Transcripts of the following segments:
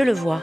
Je le vois.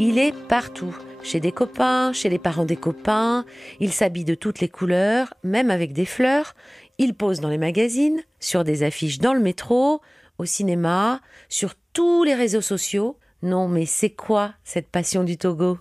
Il est partout. Chez des copains, chez les parents des copains. Il s'habille de toutes les couleurs, même avec des fleurs. Il pose dans les magazines, sur des affiches dans le métro, au cinéma, sur tous les réseaux sociaux. Non, mais c'est quoi cette passion du Togo?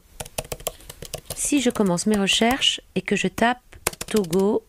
Si je commence mes recherches et que je tape Togo,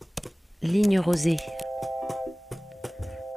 ligne rosée,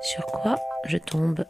sur quoi je tombe?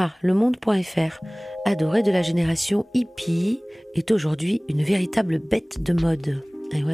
Ah, le monde.fr, adoré de la génération hippie, est aujourd'hui une véritable bête de mode. Eh.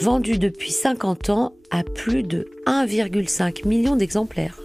Vendu depuis 50 ans à plus de 1,5 million d'exemplaires.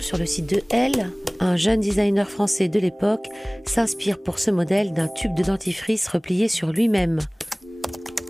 Sur le site de Elle, un jeune designer français de l'époque s'inspire pour ce modèle d'un tube de dentifrice replié sur lui-même.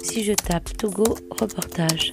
Si je tape Togo reportage.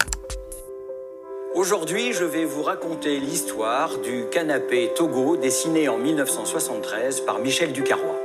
Aujourd'hui, je vais vous raconter l'histoire du canapé Togo dessiné en 1973 par Michel Ducarrois.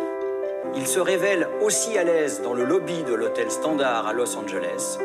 Il se révèle aussi à l'aise dans le lobby de l'hôtel Standard à Los Angeles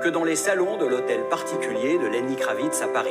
que dans les salons de l'hôtel particulier de Lenny Kravitz à Paris.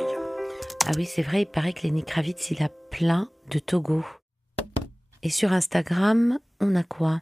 Ah oui, c'est vrai, il paraît que Lenny Kravitz, il a plein de Togo. Et sur Instagram, on a quoi?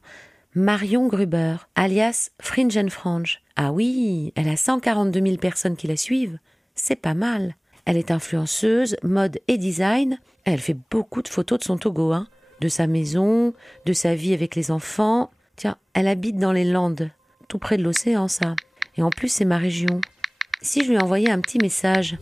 Marion Gruber, alias Fringe and Frange. Ah oui, elle a 142 000 personnes qui la suivent. C'est pas mal. Elle est influenceuse, mode et design. Elle fait beaucoup de photos de son Togo, hein. de sa maison, de sa vie avec les enfants. Tiens, elle habite dans les Landes, tout près de l'océan, ça. Et en plus, c'est ma région. Si je lui envoyais un petit message.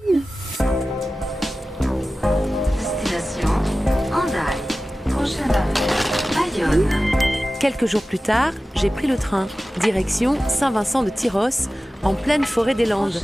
Destination Andai. Bayonne. Quelques jours plus tard, j'ai pris le train, direction Saint-Vincent de Tyros, en pleine forêt des Landes.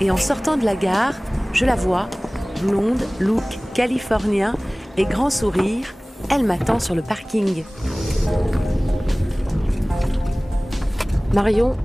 Et en sortant de la gare, je la vois, blonde, look californien et grand sourire. Elle m'attend sur le parking. Marion,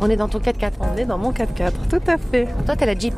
on est dans ton 4x4. On est dans mon 4x4, tout à fait. Toi, t'as la Jeep.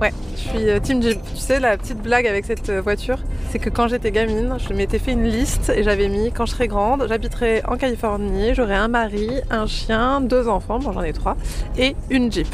Ouais, je suis euh, Team Jeep. Tu sais, la petite blague avec cette euh, voiture, c'est que quand j'étais gamine, je m'étais fait une liste et j'avais mis quand je serai grande, j'habiterai en Californie, j'aurai un mari, un chien, deux enfants, bon j'en ai trois, et une Jeep.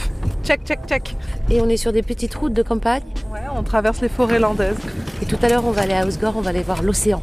Check, check, check. Et on est sur des petites routes de campagne? Ouais, on traverse les forêts landaises. Et tout à l'heure, on va aller à Osgore, on va aller voir l'océan.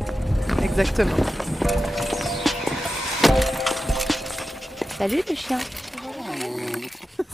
Exactement. Salut le chien.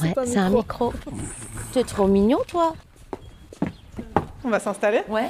Ouais, c'est un micro. T'es trop mignon, toi. On va s'installer? Ouais.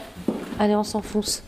Allez, on s'enfonce.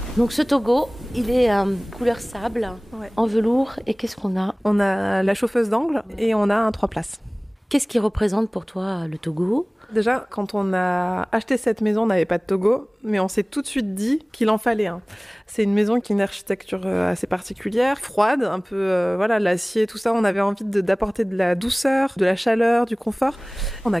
Donc ce Togo, il est euh, couleur sable, Ouais. en velours. Et qu'est-ce qu'on a? On a la chauffeuse d'angle et on a un 3 places. Qu'est-ce qui représente pour toi le Togo? Déjà, quand on a acheté cette maison, on n'avait pas de Togo, mais on s'est tout de suite dit qu'il en fallait un. C'est une maison qui a une architecture euh, assez particulière, froide, un peu, euh, voilà, l'acier, tout ça. On avait envie de- d'apporter de, la douceur, de la chaleur, du confort. On a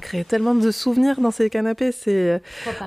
créé tellement de souvenirs dans ces canapés. C'est euh,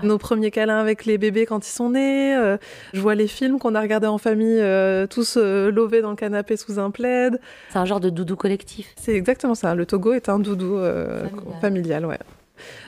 nos premiers câlins avec les bébés quand ils sont nés. euh, je vois les films qu'on a regardés en famille, euh, tous lovés dans le canapé sous un plaid. C'est un genre de doudou collectif. C'est exactement ça. Le Togo est un doudou Familial. familial, ouais.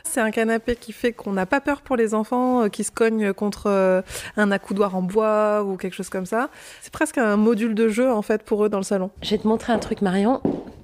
C'est un canapé qui fait qu'on n'a pas peur pour les enfants euh, qui se cognent contre euh, un accoudoir en bois ou quelque chose comme ça. C'est presque un module de jeu en fait pour eux dans le salon. Je vais te montrer un truc, Marion.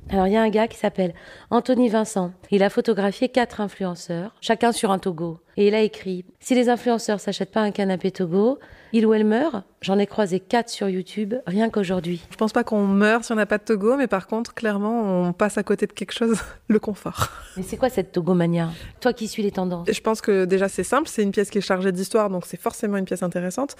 Alors, il y a un gars qui s'appelle Anthony Vincent. Il a photographié quatre influenceurs, chacun sur un Togo. Et il a écrit Si les influenceurs s'achètent pas un canapé Togo, il ou elle meurt. J'en ai croisé quatre sur YouTube, rien qu'aujourd'hui. Je pense pas qu'on meurt si on n'a pas de Togo, mais par contre, clairement, on passe à côté de quelque chose, le confort. Mais c'est quoi cette Togomania? Toi qui suis les tendances. Je pense que déjà c'est simple, c'est une pièce qui est chargée d'histoire, donc c'est forcément une pièce intéressante.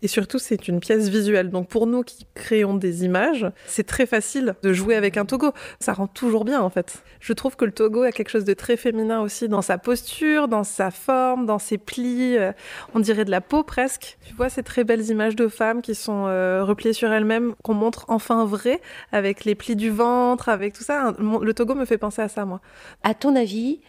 Et surtout, c'est une pièce visuelle. Donc pour nous qui créons des images, c'est très facile de jouer avec un Togo. Ça rend toujours bien en fait. Je trouve que le Togo a quelque chose de très féminin aussi dans sa posture, dans sa forme, dans ses plis. euh, On dirait de la peau presque. Tu vois ces très belles images de femmes qui sont euh, repliées sur elles-mêmes, qu'on montre enfin vraies, avec les plis du ventre, avec tout ça. Le Togo me fait penser à ça, moi. À ton avis,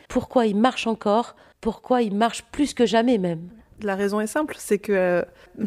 pourquoi il marche encore? Pourquoi il marche plus que jamais même? La raison est simple, c'est que euh,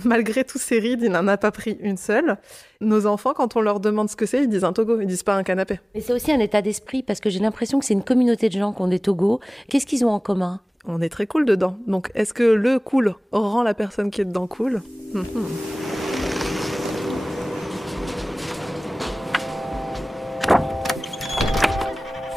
malgré tous ces rides, il n'en a pas pris une seule. Nos enfants, quand on leur demande ce que c'est, ils disent un Togo, ils disent pas un canapé. Mais c'est aussi un état d'esprit parce que j'ai l'impression que c'est une communauté de gens qui ont des Togos. Qu'est-ce qu'ils ont en commun? On est très cool dedans. Donc est-ce que le cool rend la personne qui est dedans cool? Mhm.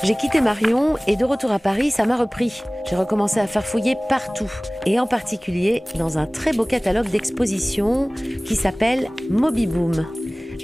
J'ai quitté Marion et de retour à Paris, ça m'a repris. J'ai recommencé à faire fouiller partout, et en particulier dans un très beau catalogue d'expositions qui s'appelle Moby Boom.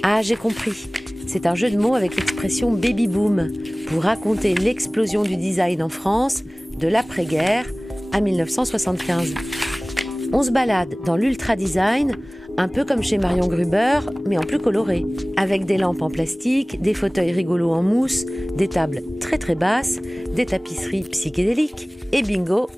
Ah, j'ai compris. C'est un jeu de mots avec l'expression baby boom pour raconter l'explosion du design en France de l'après-guerre à 1975. On se balade dans l'ultra design, un peu comme chez Marion Gruber, mais en plus coloré, avec des lampes en plastique, des fauteuils rigolos en mousse, des tables très très basses, des tapisseries psychédéliques et bingo,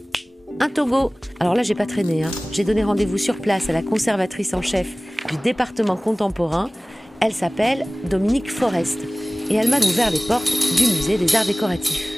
un Togo. Alors là, j'ai pas traîné. Hein. J'ai donné rendez-vous sur place à la conservatrice en chef du département contemporain. Elle s'appelle Dominique Forest et elle m'a ouvert les portes du musée des arts décoratifs.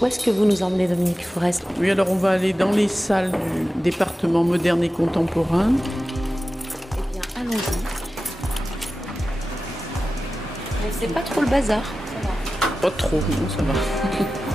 Où est-ce que vous nous emmenez, Dominique Forest? Oui, alors on va aller dans les salles du département moderne et contemporain. Eh bien, allons-y. C'est pas trop le bazar. Pas trop, non, ça va.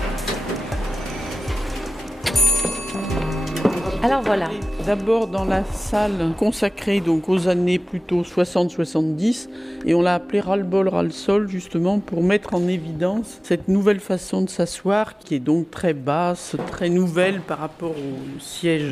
Alors voilà. D'abord dans la salle consacrée donc aux années plutôt 60-70 et on l'a appelée ras-le-bol ras-le-sol justement pour mettre en évidence cette nouvelle façon de s'asseoir qui est donc très basse, très nouvelle par rapport au siège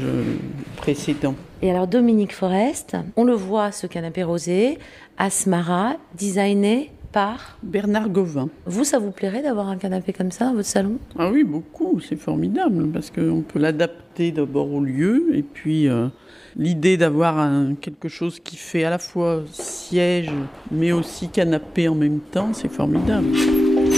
précédent. Et alors Dominique Forest, on le voit ce canapé rosé, Asmara, designé par Bernard Gauvin. Vous, ça vous plairait d'avoir un canapé comme ça dans votre salon? Ah oui, beaucoup, c'est formidable parce qu'on peut l'adapter d'abord au lieu et puis euh, l'idée d'avoir quelque chose qui fait à la fois siège mais aussi canapé en même temps, c'est formidable.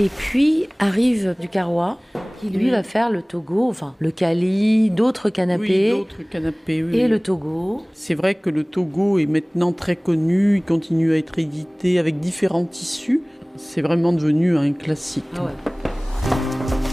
Et puis arrive du Carrois, qui lui Oui. va faire le Togo, enfin le Cali, d'autres canapés, Oui, d'autres canapés. oui, et le Togo. C'est vrai que le Togo est maintenant très connu, il continue à être édité avec différents tissus. C'est vraiment devenu un classique. Ah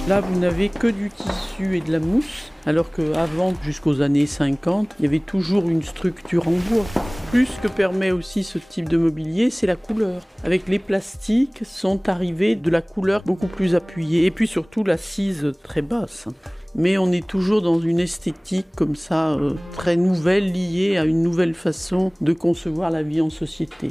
Là, vous n'avez que du tissu et de la mousse, alors qu'avant, jusqu'aux années 50, il y avait toujours une structure en bois. Plus que permet aussi ce type de mobilier, c'est la couleur. Avec les plastiques, sont arrivés de la couleur beaucoup plus appuyée, et puis surtout l'assise très basse. Mais on est toujours dans une esthétique comme ça, euh, très nouvelle, liée à une nouvelle façon de concevoir la vie en société.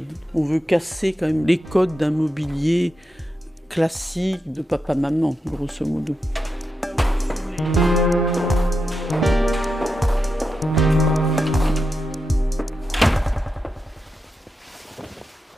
On veut casser quand même les codes d'un mobilier classique de papa-maman, grosso modo.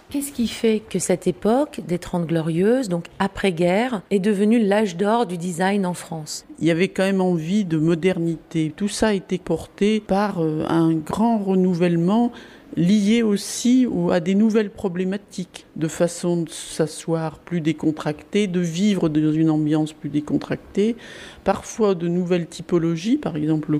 Qu'est-ce qui fait que cette époque des Trente Glorieuses, donc après-guerre, est devenue l'âge d'or du design en France? Il y avait quand même envie de modernité. Tout ça a été porté par euh, un grand renouvellement lié aussi au- à des nouvelles problématiques, de façon de s'asseoir plus décontractée, de vivre dans une ambiance plus décontractée, parfois de nouvelles typologies, par exemple le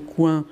coin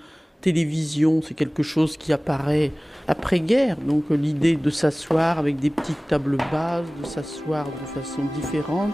télévision, c'est quelque chose qui apparaît après-guerre, donc l'idée de s'asseoir avec des petites tables basses, de s'asseoir de façon différente.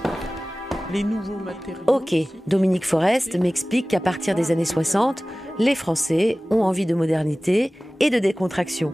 Les nouveaux matériaux. Ok. Dominique Forest m'explique qu'à partir des années 60, les Français ont envie de modernité et de décontraction.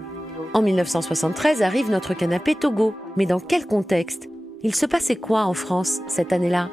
En 1973 arrive notre canapé Togo. Mais dans quel contexte? Il se passait quoi en France cette année-là?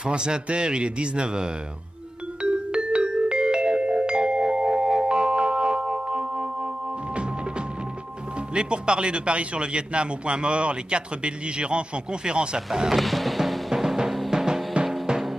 France Inter, il est 19h. Les pourparlers de Paris sur le Vietnam au point mort, les quatre belligérants font conférence à part.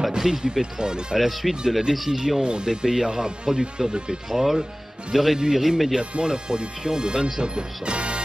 La crise du pétrole, à la suite de la décision des pays arabes producteurs de pétrole de réduire immédiatement la production de 25%.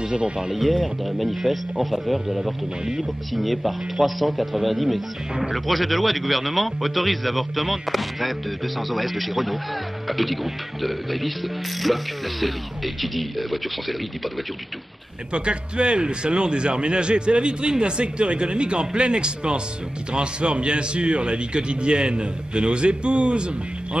Nous avons parlé hier d'un manifeste en faveur de l'avortement libre signé par 390 médecins. Le projet de loi du gouvernement autorise l'avortement. Grève de 200 OS de chez Renault. Un petit groupe de grévistes bloque la sellerie. Et qui dit euh, voiture sans sellerie dit pas de voiture du tout. L'époque actuelle, le salon des arts ménagers, c'est la vitrine d'un secteur économique en pleine expansion, qui transforme bien sûr la vie quotidienne de nos épouses en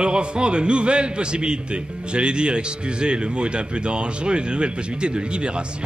leur offrant de nouvelles possibilités. J'allais dire, excusez, le mot est un peu dangereux, de nouvelles possibilités de libération.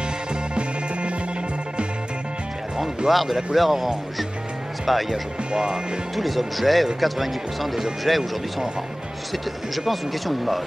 C'est la grande gloire de la couleur orange. N'est-ce pas Il y a, je crois, tous les objets, euh, 90% des objets aujourd'hui sont orange. C'est, euh, je pense, une question de mode.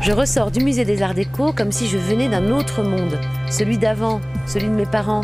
Je ressors du musée des Arts Déco comme si je venais d'un autre monde, celui d'avant, celui de mes parents.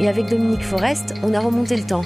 Et avec Dominique Forest, on a remonté le temps.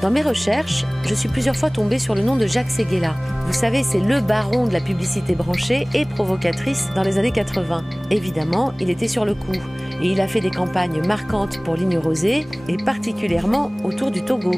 Dans mes recherches, je suis plusieurs fois tombée sur le nom de Jacques Séguéla. Vous savez, c'est le baron de la publicité branchée et provocatrice dans les années 80. Évidemment, il était sur le coup. Et il a fait des campagnes marquantes pour Ligne Rosée et particulièrement autour du Togo.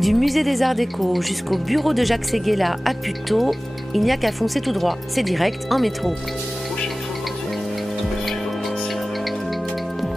Du musée des Arts Déco jusqu'au bureau de Jacques Séguéla à Puteaux, il n'y a qu'à foncer tout droit. C'est direct en métro.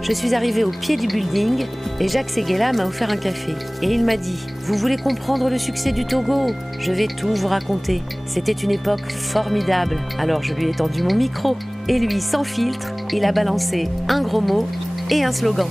Je suis arrivée au pied du building et Jacques Séguéla m'a offert un café. Et il m'a dit Vous voulez comprendre le succès du Togo? Je vais tout vous raconter. C'était une époque formidable. Alors je lui ai tendu mon micro. Et lui, sans filtre, il a balancé un gros mot et un slogan.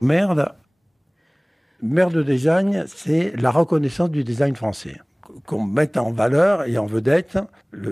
Merde. Merde design, c'est la reconnaissance du design français. Qu'on mette en valeur et en vedette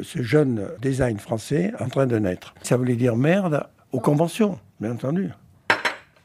ce jeune design français en train de naître. Ça voulait dire merde aux conventions, bien entendu.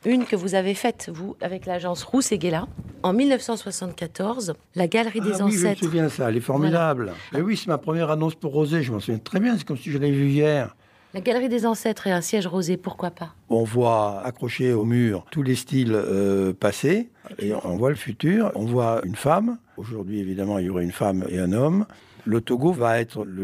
Une que vous avez faite, vous, avec l'agence Rousse et Guéla, en 1974, la Galerie des Ah oui, je me Ancêtres. souviens ça, elle est formidable. Mais oui, c'est ma première annonce pour Rosé, je m'en souviens très bien, c'est comme si je l'avais vu hier. La Galerie des Ancêtres et un siège rosé, pourquoi pas? On voit accrochés au mur tous les styles euh, passés et on voit le futur. On voit une femme. Aujourd'hui, évidemment, il y aurait une femme et un homme. Le Togo va être le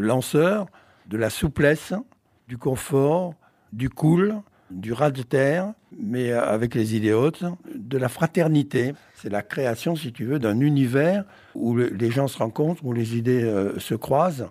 lanceur de la souplesse, du confort, du cool, du ras de terre, mais avec les idées hautes, de la fraternité. C'est la création, si tu veux, d'un univers où le- les gens se rencontrent, où les idées euh, se croisent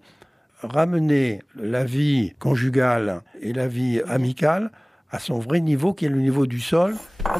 ramener la vie conjugale et la vie amicale à son vrai niveau, qui est le niveau du sol.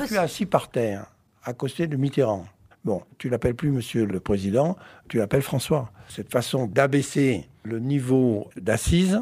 Tu es assis par terre, à côté de Mitterrand, bon, tu l'appelles plus Monsieur le Président, tu l'appelles François. Cette façon d'abaisser le niveau d'assise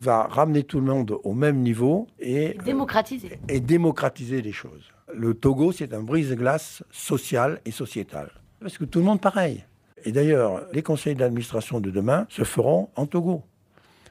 va ramener tout le monde au même niveau et, Démocratisé. et démocratiser les choses. Le Togo, c'est un brise-glace social et sociétal. Parce que tout le monde pareil. Et d'ailleurs, les conseils d'administration de demain se feront en Togo.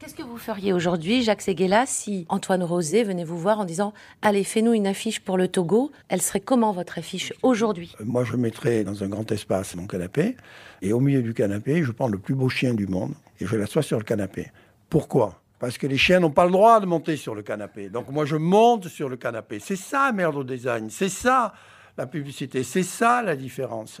Qu'est-ce que vous feriez aujourd'hui, Jacques Séguéla, si Antoine Rosé venait vous voir en disant Allez, fais-nous une affiche pour le Togo Elle serait comment votre affiche aujourd'hui? Euh, Moi, je mettrais dans un grand espace mon canapé, et au milieu du canapé, je prends le plus beau chien du monde, et je l'assois sur le canapé. Pourquoi? Parce que les chiens n'ont pas le droit de monter sur le canapé. Donc moi, je monte sur le canapé. C'est ça, merde au design. C'est ça, la publicité. C'est ça, la différence.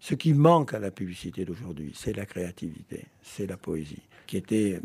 Ce qui manque à la publicité d'aujourd'hui, c'est la créativité, c'est la poésie, qui était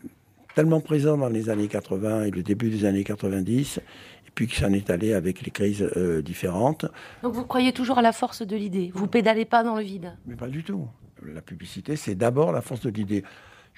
tellement présent dans les années 80 et le début des années 90, et puis qui s'en est allé avec les crises euh, différentes. Donc vous croyez toujours à la force de l'idée? Vous pédalez pas dans le vide? Mais pas du tout. La publicité, c'est d'abord la force de l'idée.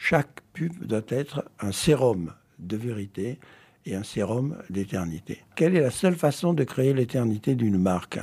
Chaque pub doit être un sérum de vérité et un sérum d'éternité. Quelle est la seule façon de créer l'éternité d'une marque?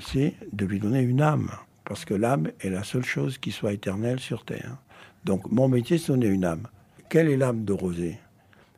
C'est de lui donner une âme. Parce que l'âme est la seule chose qui soit éternelle sur Terre. Donc mon métier, c'est donner une âme. Quelle est l'âme de Rosé?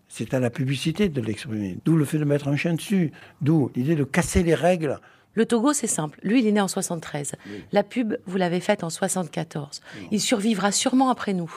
C'est à la publicité de l'exprimer. D'où le fait de mettre un chien dessus. D'où l'idée de casser les règles. Le Togo, c'est simple. Lui, il est né en 73. La pub, vous l'avez faite en 74. Il survivra sûrement après nous.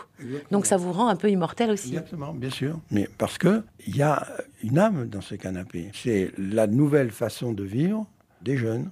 Donc ça vous rend un peu immortel aussi. Exactement, bien sûr. Mais parce que il y a une âme dans ce canapé. C'est la nouvelle façon de vivre des jeunes.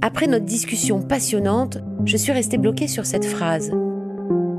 Après notre discussion passionnante, je suis restée bloquée sur cette phrase.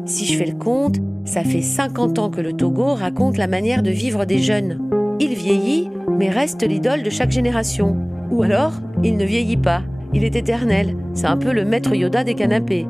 Si je fais le compte, ça fait 50 ans que le Togo raconte la manière de vivre des jeunes. Il vieillit, mais reste l'idole de chaque génération. Ou alors, il ne vieillit pas, il est éternel. C'est un peu le maître Yoda des canapés.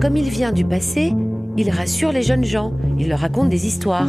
Comme il vient du passé, il rassure les jeunes gens, il leur raconte des histoires.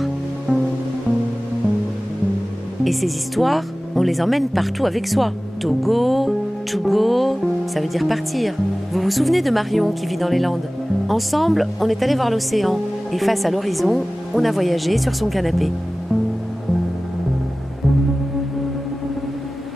Et ces histoires, on les emmène partout avec soi. Togo, to ça veut dire partir. Vous vous souvenez de Marion qui vit dans les Landes? Ensemble, on est allé voir l'océan et face à l'horizon, on a voyagé sur son canapé.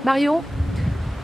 Marion,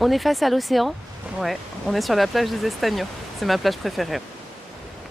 on est face à l'océan. Ouais, on est sur la plage des Estagnos. C'est ma plage préférée.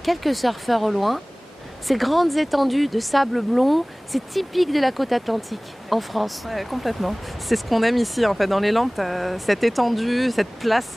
Quelques surfeurs au loin. Ces grandes étendues de sable blond, c'est typique de la côte atlantique en France. Ouais, complètement. C'est ce qu'on aime ici, en fait, dans les Landes, t'as cette étendue, cette place.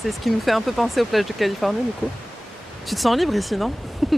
C'est ce qui nous fait un peu penser aux plages de Californie, du coup. Tu te sens libre ici, non?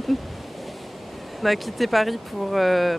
On a quitté Paris pour... euh,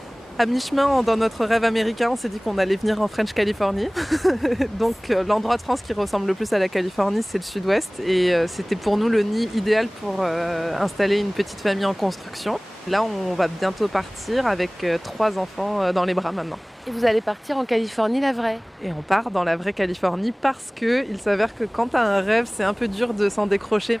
à mi-chemin, dans notre rêve américain, on s'est dit qu'on allait venir en French Californie. Donc euh, l'endroit de France qui ressemble le plus à la Californie, c'est le sud-ouest. Et euh, c'était pour nous le nid idéal pour euh, installer une petite famille en construction. Là, on va bientôt partir avec euh, trois enfants euh, dans les bras maintenant. Et vous allez partir en Californie, la vraie? Et on part dans la vraie Californie parce que il s'avère que quand tu as un rêve, c'est un peu dur de s'en décrocher.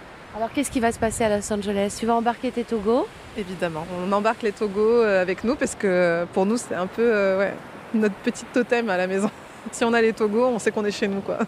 Alors qu'est-ce qui va se passer à Los Angeles? Tu vas embarquer tes Togo? Évidemment, on embarque les Togo euh, avec nous parce que pour nous c'est un peu euh, ouais, notre petit totem à la maison. Si on a les Togo, on sait qu'on est chez nous quoi.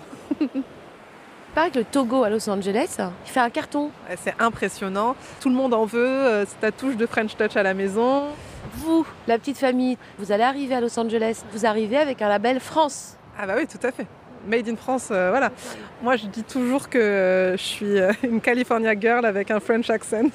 paraît que le Togo à Los Angeles, il fait un carton. C'est impressionnant, tout le monde en veut, euh, c'est ta touche de French Touch à la maison. Vous, la petite famille, vous allez arriver à Los Angeles, vous arrivez avec un label France. Ah bah oui, tout à fait. Made in France, euh, voilà. Moi, je dis toujours que euh, je suis euh, une California girl avec un French accent.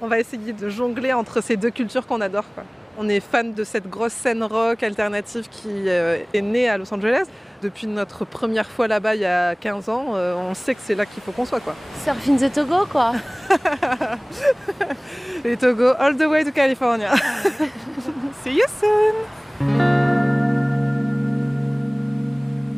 On va essayer de jongler entre ces deux cultures qu'on adore. quoi. On est fan de cette grosse scène rock alternative qui euh, est née à Los Angeles. Depuis notre première fois là-bas il y a 15 ans, on sait que c'est là qu'il faut qu'on soit. quoi. Surf in the Togo, quoi. Les Togo, all the way to California. See you soon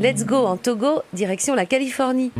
Let's go en Togo, direction la Californie.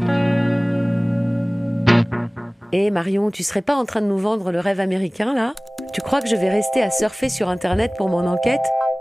Et Marion, tu serais pas en train de nous vendre le rêve américain là? Tu crois que je vais rester à surfer sur internet pour mon enquête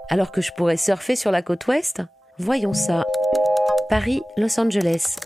alors que je pourrais surfer sur la côte ouest? Voyons ça. Paris, Los Angeles.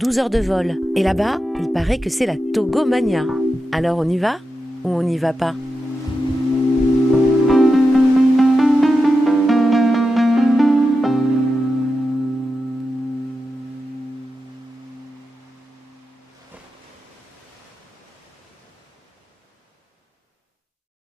12 heures de vol. Et là-bas, il paraît que c'est la Togomania. Alors on y va ou on n'y va pas?